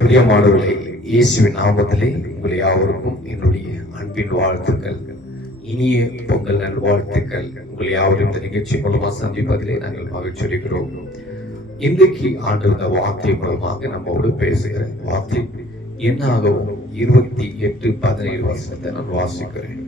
பிரியமானவர்களே இயேசுவின் நாமத்திலே உங்கள் யாவருக்கும் என்னுடைய அன்பின் வாழ்த்துக்கள். இனிய பொங்கல் நல்வாழ்த்துக்கள். உங்கள் யாவரும் இந்த நிகழ்ச்சி மூலமாக சந்திப்பதிலே நாங்கள் மகிழ்ச்சி அடைகிறோம். இன்றைக்கு ஆண்டு இந்த வார்த்தை மூலமாக நம்மோடு பேசுகிற வார்த்தை என்னாகவும் இருபத்தி எட்டு பதினேழு வருஷத்தை நான் வாசிக்கிறேன்.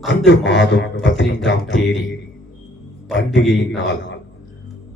அந்த மாதம் பதினைந்தாம் தேதி பண்டிகை நாள்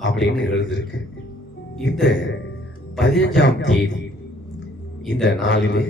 அப்படின்னு எழுதிருக்கு இந்த பதினஞ்சாம் தேதி இந்த நாளிலே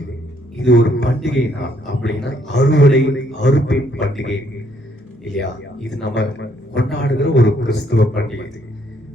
இது ஒரு பண்டிகை நாள் அப்படின்னா அறுவடை அறுப்பின் பண்டிகை. இல்லையா? இது நம்ம கொண்டாடுகிற ஒரு கிறிஸ்துவ பண்டிகை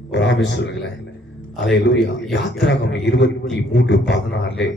ஒரு ஆமை அதை அலையிலூயா. யாத்திராகம் இருபத்தி மூன்று பதினாலு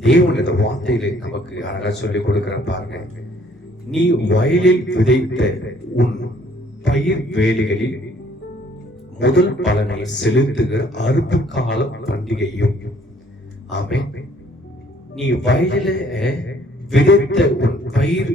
தேவன் இந்த வார்த்தையில நமக்கு அழகா சொல்லி கொடுக்கிற பாருங்க. நீ வயலில் விதைத்த உன் பயிர் வேலைகளில் முதல் பலனை செலுத்துகிற அறுப்பு கால பண்டிகையும். ஆமே நீ வயலில விதைத்த உன் பயிர்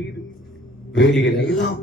வேலிகள் எல்லாம்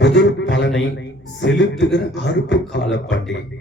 முதல் பலனை செலுத்துகிற அறுப்பு கால பண்டிகை.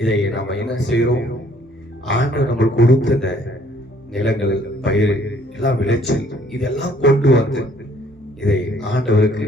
இதை நாம என்ன செய்யறோம் ஆண்டு நம்ம கொடுத்த இந்த நிலங்கள் பயிர் எல்லாம் விளைச்சல் இதெல்லாம் கொண்டு வந்து இதை ஆண்டவருக்கு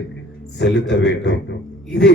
செலுத்த வேண்டும். இது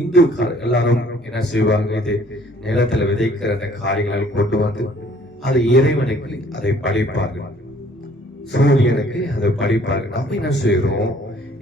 இந்துக்கள் எல்லாரும் என்ன செய்வாங்க? இது நிலத்துல விதைக்கிற அந்த காரியங்களை கொண்டு வந்து அதை இறைவனுக்கு அதை படைப்பார்கள். சூரியனுக்கு அதை படைப்பார்கள். நம்ம என்ன செய்யறோம்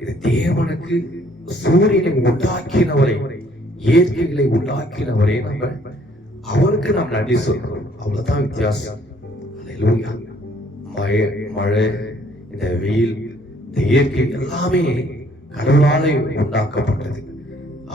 இது தேவனுக்கு சூரியனை உண்டாக்கினவரை இயற்கைகளை உண்டாக்கினவரை நம்ம அவருக்கு நாம் நன்றி சொல்றோம். அவ்வளவுதான் வித்தியாசம். மழை மழை இந்த வெயில் இந்த இயற்கை எல்லாமே கடவுளாலே உண்டாக்கப்பட்டது.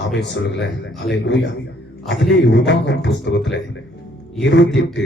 ஆமை சொல்லுங்களேன் அலை லூயா அதிலே உபாகம் புஸ்தகத்துல இருபத்தி எட்டு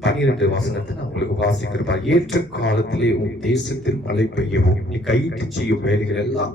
பன்னிரண்டு வசனத்தை நான் உங்களுக்கு வாசிக்கிறேன் ஏற்ற காலத்திலே உன் தேசத்தில் மழை பெய்யவும் நீ கைட்டு செய்யும் வேலைகள் எல்லாம்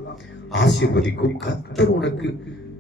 ஆசீர்வதிக்கும். கத்தர் உனக்கு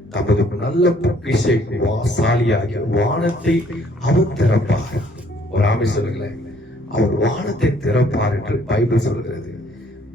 தமது நல்ல பொக்கிஷை வாசாலியாகிய வானத்தை அவர் திறப்பார். ஒரு ஆமை சொல்லுங்களேன் அவர் வானத்தை திறப்பார் என்று பைபிள் சொல்கிறது.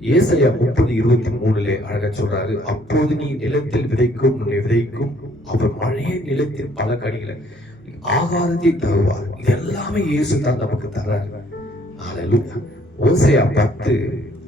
ஏசையா முப்பது இருபத்தி மூணுல அழகா சொல்றாரு அப்போது நீ நிலத்தில் விதைக்கும் உன்னை விதைக்கும் அவர் மழையை நிலத்தில் பல கடிகளை ஆகாரத்தை தருவார். இது எல்லாமே இயேசு தான் நமக்கு தர்றாரு ஹalleluya. ஓசையா பத்து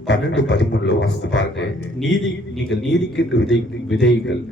பன்னெண்டு பதிமூணுல வாசித்து பாருங்க. நீதி நீங்கள் நீதிக்கு விதை விதைகள்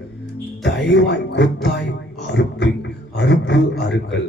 தயவாய் கொத்தாய் அறுப்பு அறுப்பு அருங்கள்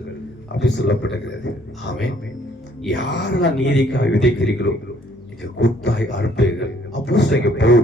அப்படி சொல்லப்படுகிறது ஆமே யாரெல்லாம் நீதிக்காய் விதைக்கிறீர்களோ இது கொத்தாய் அறுப்பீர்கள் அப்போ இங்க போய்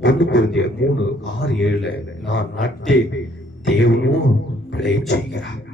ஒன்று குருந்தியர் மூணு ஆறு ஏழுல நான் நட்டேன். தேவனும் விளை செய்கிறார்.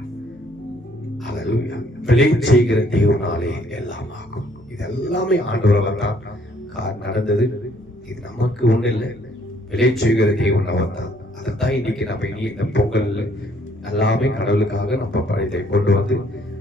ஹalleluya. விளை செய்கிற தேவனாலே எல்லாம் ஆகும். இது எல்லாமே ஆண்டவரால் தான் நடந்தது. இது நமக்கு ஒண்ணு இல்லை. விளை செய்கிற தேவன் அவர் தான் அதைத்தான் இன்னைக்கு நம்ம இனி இந்த பொங்கல் எல்லாமே கடவுளுக்காக நம்ம ப- இதை கொண்டு வந்து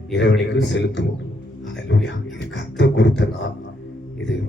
இறைவனுக்கு செலுத்துவோம். ஹalleluya. இது கத்த கொடுத்த நான் இது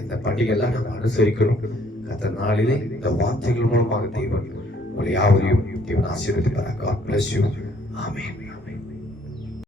இந்த பண்டிகை எல்லாம் நம்ம அனுசரிக்கணும். அந்த நாளிலே இந்த வார்த்தைகள் மூலமாக தெய்வன் உங்களை யாவரையும் தேவன் ஆசீர்வதிப்பார் காட் பிளஸ் யூ ஆமென்